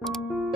Música